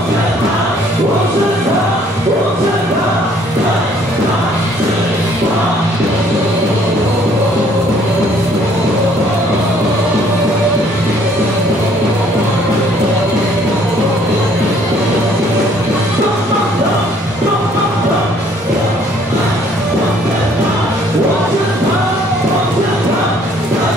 Itu 是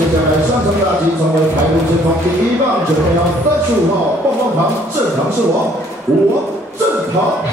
接下来双城大吉成为排位阵风第一棒九幺幺三十五号棒棒糖正常是我我正常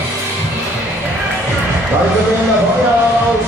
来这边的朋友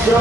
show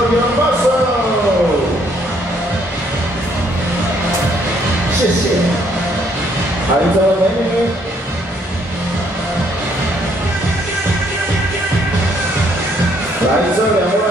谢谢。还有这位美女来这两位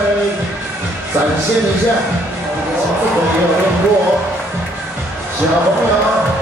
展现一下。我们的一个动小朋友，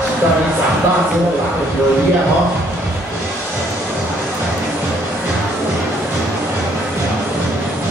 期待你长大之后哪个都一样哦。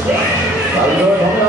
来，各位朋友，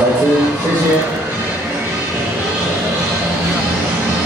再次谢谢，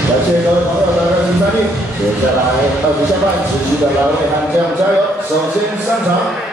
感谢各位朋友的热情参与。接下来二局下半，持续的来为悍将加油。首先上场。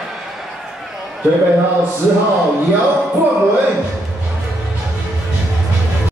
准备好，十号姚冠伟。